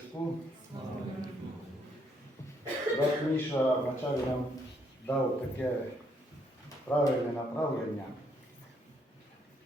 Христу. Брат Міша вначалі нам дав таке правильне направлення.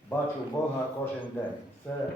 Бачу Бога кожен день. Це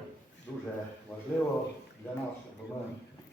дуже важливо для нас, щоб ми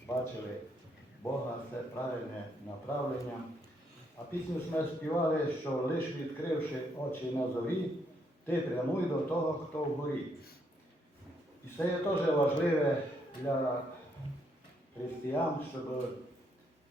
бачили Бога, це правильне направлення. А пісню ми співали, що лиш відкривши очі на зорі, ти прямуй до того, хто вгорі. І це є теж важливе для християн, щоб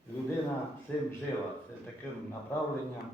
людина цим жила, це таким направленням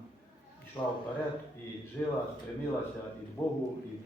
йшла вперед і жила, стремилася і Богу, і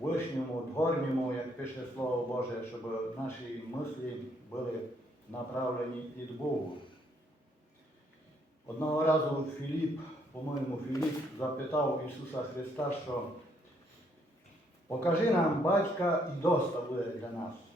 вишньому, дворньому, як пише Слово Боже, щоб наші мислі були направлені від Богу. Одного разу Філіп, по-моєму, Філіп запитав Ісуса Христа, що покажи нам батька і доста буде для нас.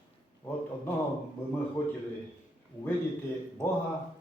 От одного би ми хотіли увидіти Бога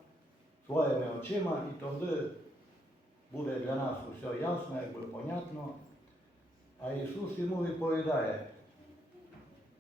своїми очима, і тоді буде для нас усе ясно, якби понятно. А Ісус йому відповідає,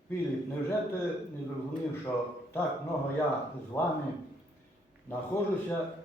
Філіп, невже ти не зрозумів, що так много я з вами знаходжуся,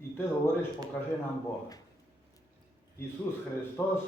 і ти говориш, покажи нам Бога. Ісус Христос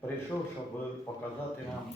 прийшов, щоб показати нам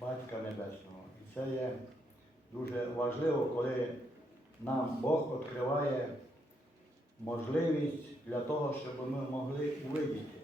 Батька Небесного. Це є дуже важливо, коли нам Бог відкриває можливість для того, щоб ми могли увидіти.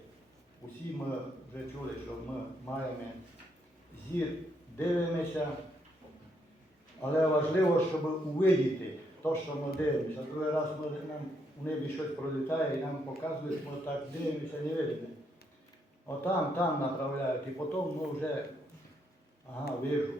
Усі ми вже чули, що ми маємо зір, дивимося, але важливо, щоб увидіти те, що ми дивимося. Другий раз нам у небі щось пролітає і нам показують, ми так дивимося, не видимо. Отам, там направляють, і потім ми вже, ага, вижу.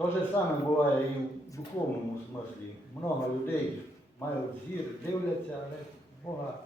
То же саме буває і в духовному смислі. Много людей мають зір, дивляться, але Бога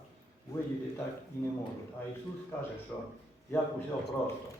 видіти так і не можуть. А Ісус каже, що як усе просто.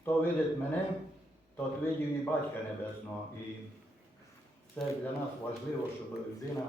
Хто видить мене, тот видів і Батька Небесного. І це для нас важливо, щоб людина,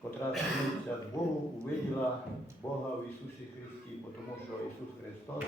котра стремиться до Богу, увиділа Бога в Ісусі Христі, тому що Ісус Христос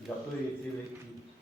для тої цілі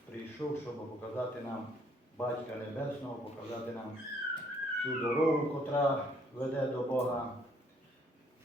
прийшов, щоб показати нам Батька Небесного, показати нам цю дорогу, котра веде до Бога,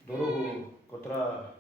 дорогу, котра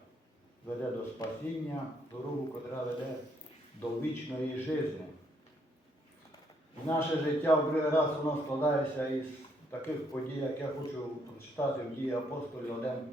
веде до спасіння, дорогу, котра веде до вічної. І наше життя в другий раз воно складається із таких подій, як я хочу прочитати в дії апостолів один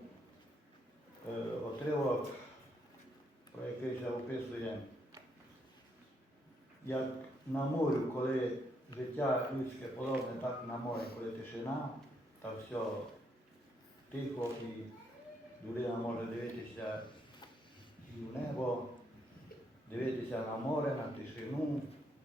е, отривок, про який це описує, як на морю, коли життя людське подобне, так на морі, коли тишина, та все тихо і людина може дивитися і в небо, дивитися на море, на тишину,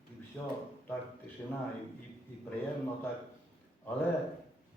і все, так тишина і, і, і приємно так. Але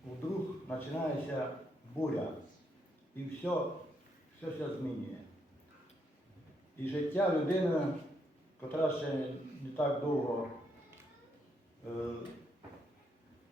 вдруг починається буря, і все, все все змінює. І життя людини, котра ще не так довго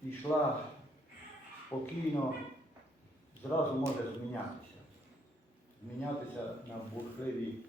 йшла спокійно, зразу може змінятися. Змінятися на бурхливі,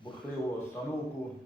бурхливу обстановку,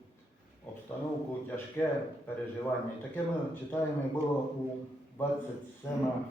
обстановку, тяжке переживання. І таке ми читаємо було у 27,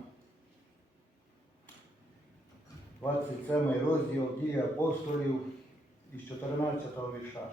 27 розділ дії апостолів із 14 вірша.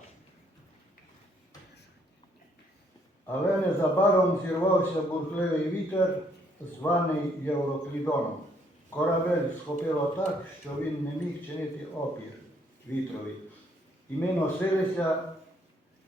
Але незабаром зірвався бурхливий вітер, званий Євроклідоном. Корабель схопило так, що він не міг чинити опір вітрові. І ми носилися,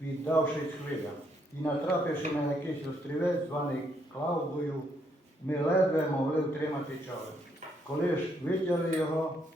віддавшись хвилям. І натрапивши на якийсь острівець, званий Клавбою, ми ледве могли втримати човен. Коли ж витягли його,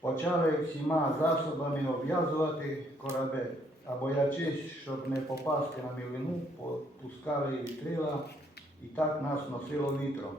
почали всіма засобами обв'язувати корабель, а боячись, щоб не попасти на мілину, попускали вітрила, і так нас носило вітром.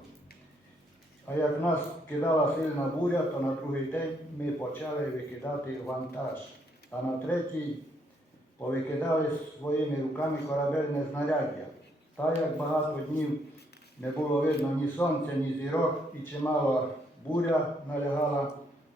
А як нас кидала сильна буря, то на другий день ми почали викидати вантаж, а на третій повикидали своїми руками корабельне знаряддя. Та як багато днів не було видно ні сонця, ні зірок, і чимало буря налягала,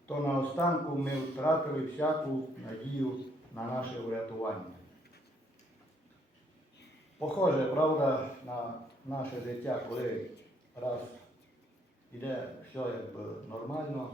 то наостанку ми втратили всяку надію на наше врятування. Похоже, правда, на наше життя, коли раз іде все якби нормально,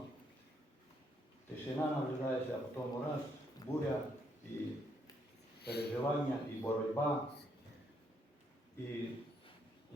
тишина наближається, а потім раз буря і переживання, і боротьба. І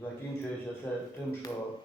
закінчується це тим, що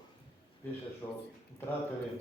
пише, що втратили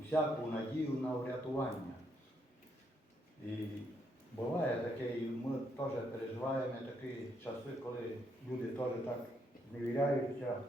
усяку надію на врятування. І буває таке, і ми теж переживаємо такі часи, коли люди теж так зневіряються,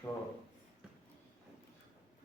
що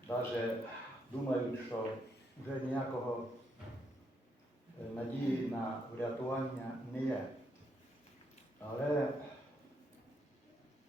навіть думають, що вже ніякого е, надії на врятування не є. Але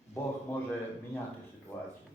Бог може міняти ситуацію.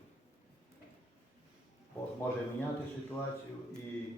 Бог може міняти ситуацію і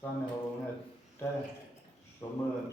саме головне те, що ми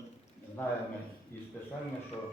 знаємо із Писання, що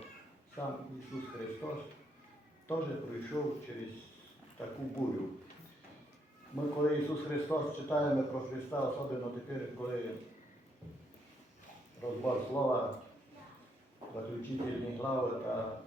сам Ісус Христос теж пройшов через таку бурю. Ми, коли Ісус Христос читаємо про Христа, особливо тепер, коли розбор слова, заключительні глави, та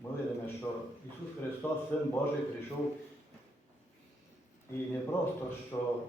ми видимо, що Ісус Христос, Син Божий, прийшов і не просто, що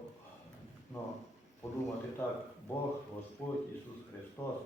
ну, подумати так, Бог, Господь, Ісус Христос,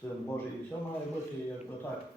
Син Божий, і все має бути якби так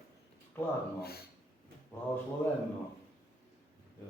складно, благословенно, е,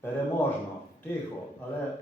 переможно, тихо, але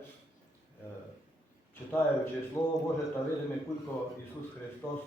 е, читаючи Слово Боже та видимо, кілько Ісус Христос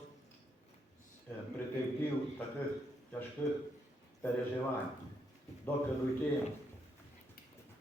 е, притерпів таких тяжких переживань, доки дійти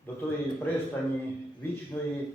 до тої пристані вічної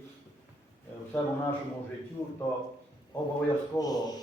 в цьому нашому життю, то обов'язково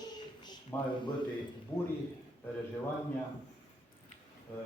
мають бути бурі, переживання. Е,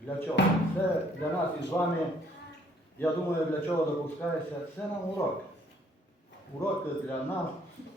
Для чого? Це для нас із вами, я думаю, для чого допускається, це нам урок. Уроки для нас,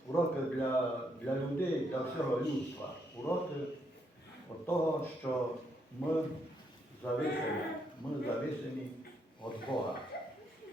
уроки для, для людей, для всього людства. Уроки від того, що ми зависені, ми зависені від Бога.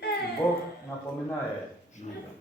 І Бог напоминає людям.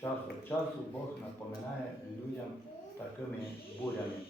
Час від часу Бог напоминає людям такими бурями.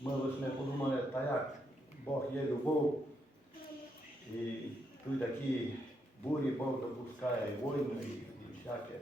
Ми ось подумали, та як Бог є любов, і тут такі бурі Бог допускає і війну, і, і всяке.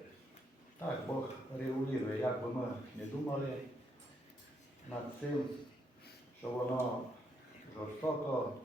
Так, Бог регулює, як би ми не думали над цим, що воно жорстоко,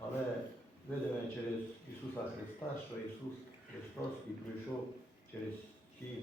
але видимо через Ісуса Христа, що Ісус Христос і прийшов через ті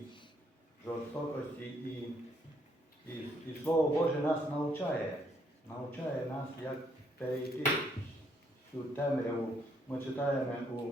жорстокості і, і, і Слово Боже нас навчає, навчає нас, як перейти цю темряву. Ми читаємо у,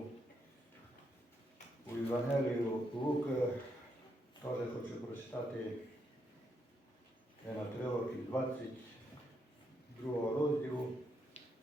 у Євангелію Луки, теж хочу прочитати на тривоки 22 розділу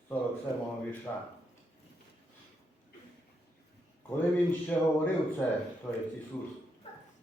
47 вірша. Коли він ще говорив це, то є Ісус,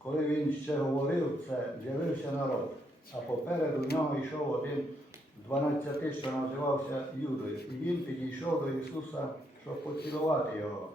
коли він ще говорив це, з'явився народ, а попереду нього йшов один з дванадцяти, що називався Юдою, і він підійшов до Ісуса, щоб поцілувати його.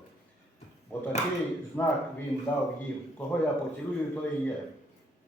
Бо такий знак він дав їм, кого я поцілую, то і є.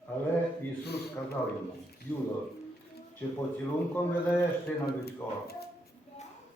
Але Ісус сказав йому, Юдо, чи поцілунком видаєш сина людського?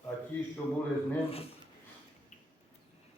А ті, що були з ним,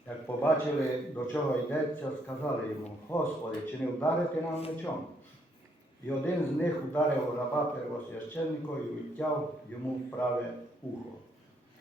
як побачили, до чого йдеться, сказали йому, Господи, чи не вдарити нам мечом? І один з них ударив раба первосвященника і відтяв йому праве ухо.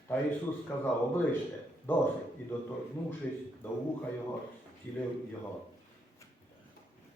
Та Ісус сказав, оближте, досить, і доторкнувшись до вуха його, цілив його.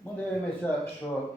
Ми дивимося, що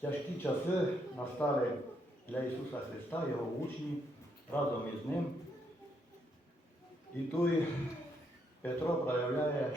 тяжкі часи настали для Ісуса Христа, Його учні разом із Ним. І тут Петро проявляє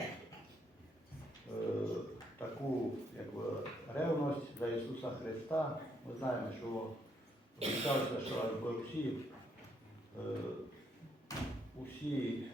е, таку якби, ревність за Ісуса Христа. Ми знаємо, що обіцявся, що якби всі, е, усі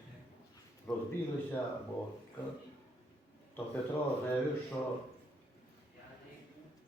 розбіглися, бо то Петро заявив, що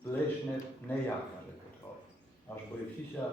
лиш не, не я, каже Петро. Аж бо всіся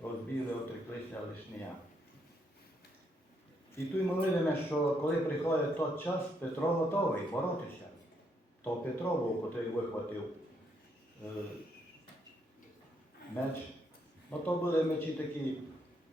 розбігли, отреклися лиш не я. І тут ми видимо, що коли приходить той час, Петро готовий боротися. То Петро був, який вихватив е, меч. Ну то були мечі такі,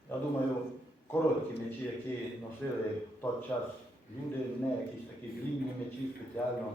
я думаю, короткі мечі, які носили в той час люди, не якісь такі длінні мечі спеціально,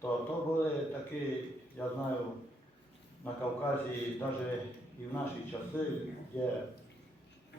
то то були такі, я знаю, на Кавказі, навіть і в наші часи є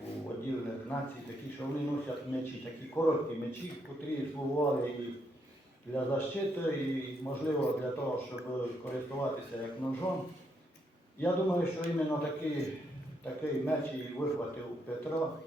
у відділених націй такі, що вони носять мечі, такі короткі мечі, котрі слугували і для защити, і, можливо, для того, щоб користуватися як ножом. Я думаю, що іменно такий, такий меч і вихватив Петро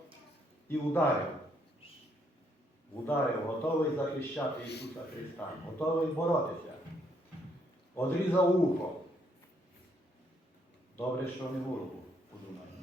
і ударив. Ударив, готовий захищати Ісуса Христа, готовий боротися. Одрізав ухо. Добре, що не голову, подумаємо.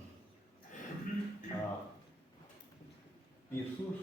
Ісус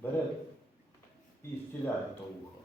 бере і зціляє то ухо.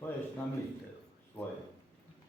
Тобто на місце своє.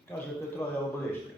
Каже Петро, я оближтеся.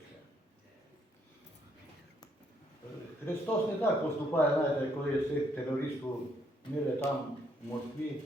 Христос не так поступає, знаєте, коли цих терористів мили там в Москві,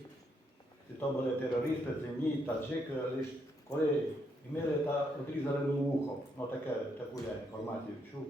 чи то були терористи, це ні, таджики, лише коли мили та одрізали йому вухо. Ну таке, таку я інформацію чув.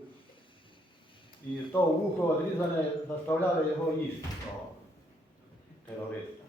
І то вухо одрізане заставляли його їсти, того терориста.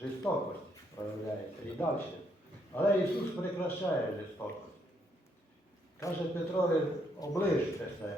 Жорстокость проявляється і далі. Але Ісус прикрашає жорстокость. Каже Петрові, оближтеся.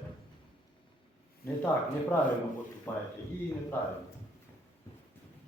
Не так, неправильно поступаєте, дії неправильно.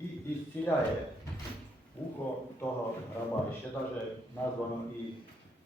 І, і зціляє ухо того раба. І ще навіть названо і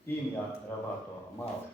ім'я раба того, Мав.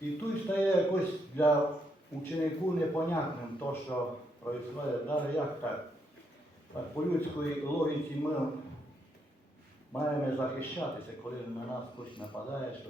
І тут стає якось для ученику непонятним то, що відбувається. Далі як так? По людської логіці ми маємо захищатися, коли на нас хтось нападає, що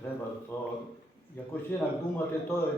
треба, то якось інак думати, то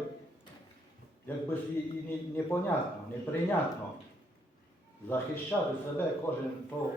якби і непонятно, неприйнятно. Захищати себе кожен, то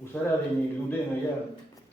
усередині людини є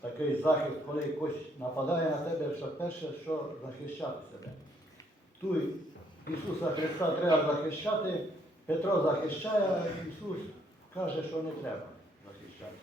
такий захист, коли хтось нападає на тебе, що перше, що захищати себе. Тут Ісуса Христа треба захищати, Петро захищає, а Ісус каже, що не треба захищати.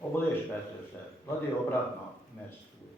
Оближ перше все, клади обратно меч свій.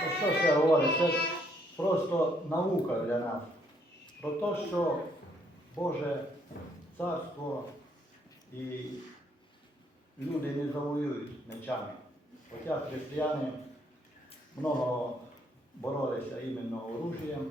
Про що це говорить? Це просто наука для нас. Про те, що Боже царство і люди не завоюють мечами. Хоча християни много боролися іменно оружієм.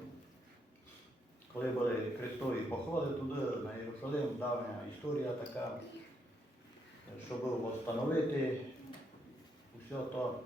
Коли були хрестові походи туди, на Єрусалим, давня історія така, щоб встановити усе то.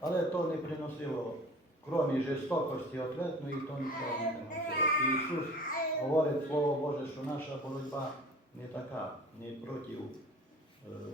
Але то не приносило, крім жорстокості ответної, то нічого не приносило. І Ісус говорить Слово Боже, що наша боротьба не така, не проти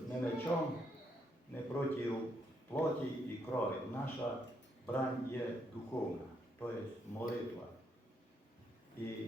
не мечом, не проти плоті і крові. Наша брань є духовна, тобто молитва. І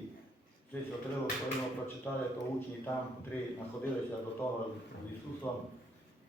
цей отривок, коли ми прочитали, то учні там, котрі знаходилися до того з Ісусом,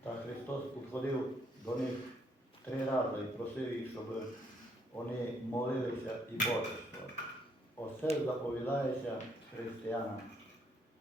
та Христос підходив до них три рази і просив їх, щоб вони молилися і бодрствували. Оце заповідається християнам.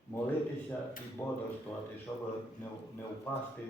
Молитися і бодрствувати, щоб не, впасти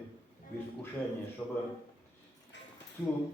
в іскушення, щоб цю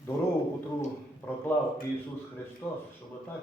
дорогу, яку проклав Ісус Христос, щоб так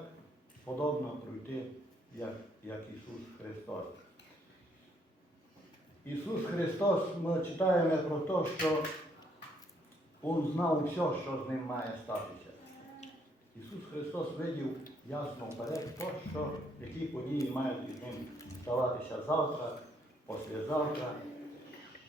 подобно пройти, як, як Ісус Христос. Ісус Христос, ми читаємо про те, що Він знав все, що з ним має статися. Ісус Христос видів ясно вперед то, що які події мають із ним ставатися завтра, післязавтра.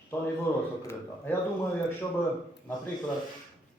То не було сокрито. А я думаю, якщо б, наприклад,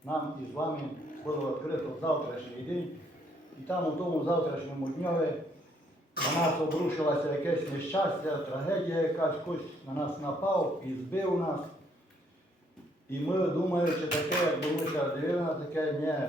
нам із вами було відкрито завтрашній день, і там у тому завтрашньому дньові на нас обрушилося якесь нещастя, трагедія якась, хтось на нас напав і збив нас. І ми, думаючи таке, як думаючи, дивина таке, ні,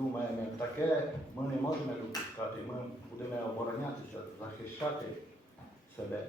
думаємо, таке ми не можемо допускати, ми будемо оборонятися, захищати себе.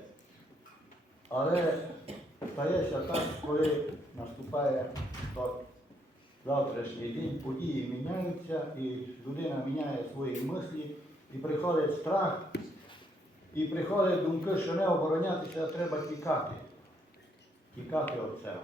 Але стається так, коли наступає завтрашній день, події міняються, і людина міняє свої мислі, і приходить страх, і приходять думки, що не оборонятися, а треба тікати. Тікати від цього.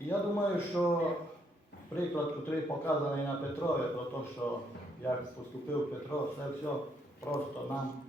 І я думаю, що приклад, який показаний на Петрові, про те, що як поступив Петро, це все просто нам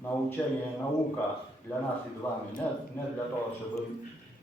навчення, наука для нас і з вами. Не, не для того, щоб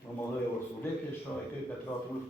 ми могли осудити, що який Петро тут.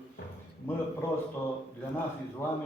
Ми просто для нас і з вами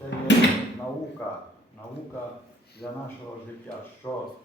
це є наука, наука для нашого життя. Що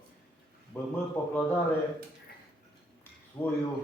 ми покладали свою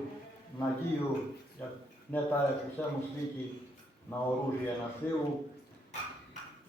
надію, як не так, як у всьому світі, на оружие, на силу,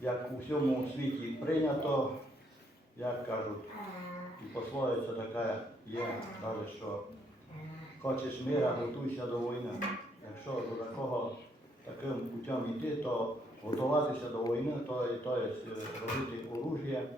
як у всьому світі прийнято, як кажуть, і пословиця така є, навіть, що хочеш мира, готуйся до війни. Якщо до такого таким путем йти, то готуватися до війни, то, то є е, робити оружие,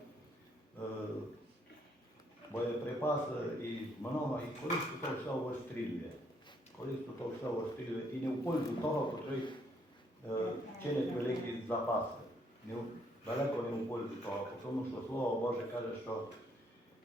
боєприпаси і много, і колись то все вистрілює. Колись то все вистрілює. І не в пользу того, котрий е, чинить великі запаси. Далеко не в пользу того, тому що Слово Боже каже, що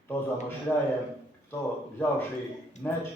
хто замишляє, хто взявши меч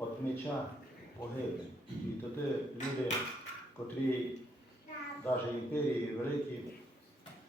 від меча погибне. І тоді люди, котрі навіть імперії великі,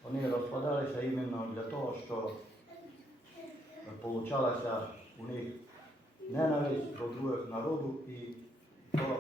вони розпадалися іменно для того, що получалася у них ненависть до других народів і то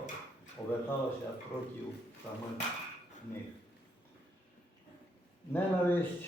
оберталося проти самих них. Ненависть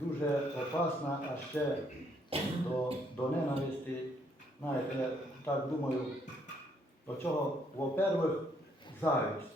дуже опасна, а ще до, до ненависті, знаєте, я так думаю, до чого, во-первых, зависть.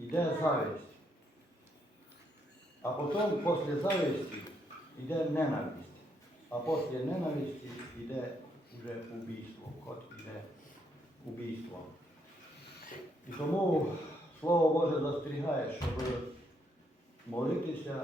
Іде зависть. А потім після зависті йде ненависть. А після ненависті йде вже убійство. І тому Слово Боже застерігає, щоб молитися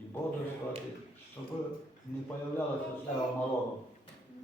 і бодрствувати, щоб не появлялося цього малого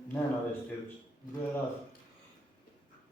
ненависті. Другий раз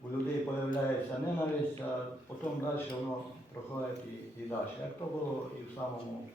у людей з'являється ненависть, а потім далі воно проходить і, і далі. Як то було і в самому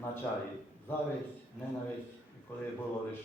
началі. Зависть, ненависть, коли було лише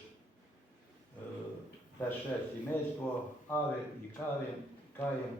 перше сімейство, Ави і Кавін, Каїн,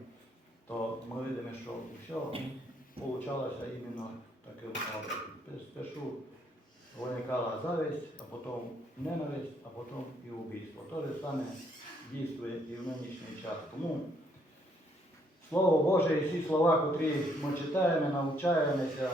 то ми видимо, що все получалося іменно таким образом. Спершу виникала зависть, а потім ненависть, а потім і убійство. То же саме дійствує і в нинішній час. Тому Слово Боже і всі слова, котрі ми читаємо, навчаємося,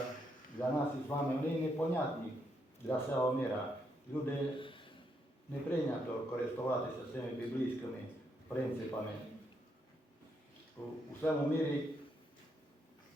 для нас із вами вони непонятні для всього міра. Люди не прийнято користуватися цими біблійськими принципами. У всьому мірі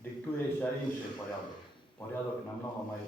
диктується інший порядок. Порядок намного май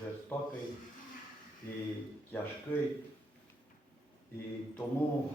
жорстокий і тяжкий. І тому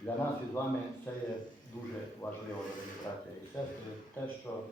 для нас із вами це є дуже важливо, браття і сестри, те, що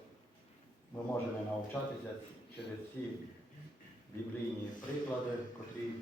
ми можемо навчатися через ці біблійні приклади, котрі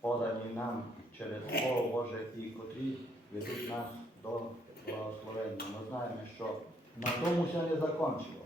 подані нам через Слово Боже і котрі ведуть нас до благословення. Ми знаємо, що на тому це не закінчило.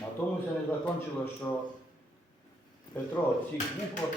На тому це не закінчило, що Петро цих вухо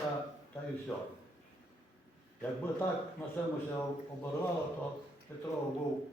та, і все. Якби так на цьому все оборвало, то Петро був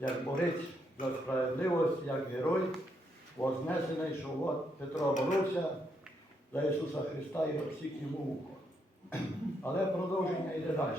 як борець за справедливість, як герой, вознесений, що от Петро боровся за Ісуса Христа і всіх йому вухо. Але продовження йде далі.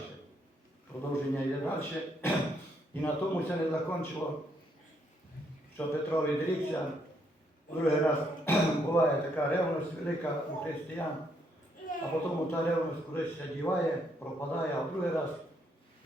Продовження йде далі. І на тому це не закінчило, що Петро відрікся. Другий раз буває така ревність велика у християн, а потім та ревність кудись діває, пропадає, а другий раз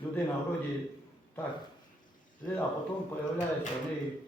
людина вроді так, а потім з'являється в неї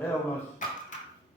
ревність.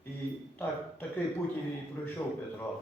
І так, такий путь і пройшов Петро.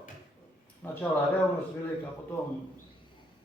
Спочатку ревність велика, потім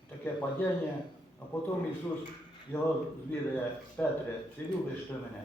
таке падіння, а потім Ісус його звідає, Петре, чи любиш ти мене?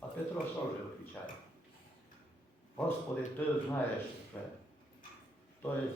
А Петро вже відповідає? Господи, ти знаєш це. Тобто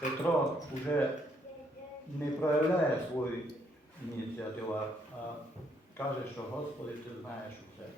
Петро вже не проявляє свою ініціативу, а каже, що Господи, ти знаєш усе.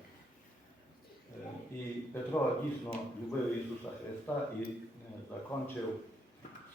Е, І Петро дійсно любив Ісуса Христа і е, закінчив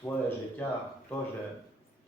своє життя теж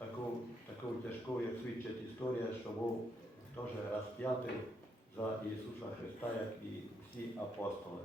таку, тяжку, як свідчить історія, що був теж розп'ятий за Ісуса Христа, як і всі апостоли.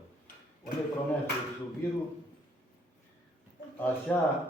Вони пронесли всю віру, А ця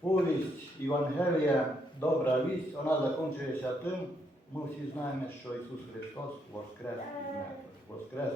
повість Євангелія, добра вість, вона закінчується тим, ми всі знаємо, що Ісус Христос воскрес із мертвих. Воскрес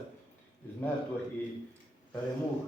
із мертвих і перемог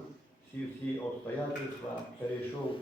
всі всі обстоятельства, перейшов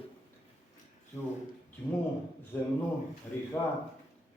цю тьму земну гріха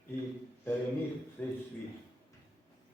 і переміг цей світ.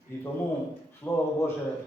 І тому Слово Боже е,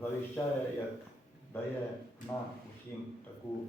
завіщає, як дає нам усім таку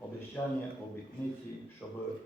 обіцяння, обітниці, щоб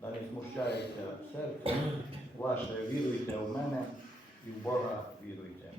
да не смущається серце ваше, віруйте в мене і в Бога віруйте.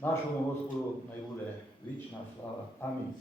Нашому Господу най буде вічна слава. Амінь.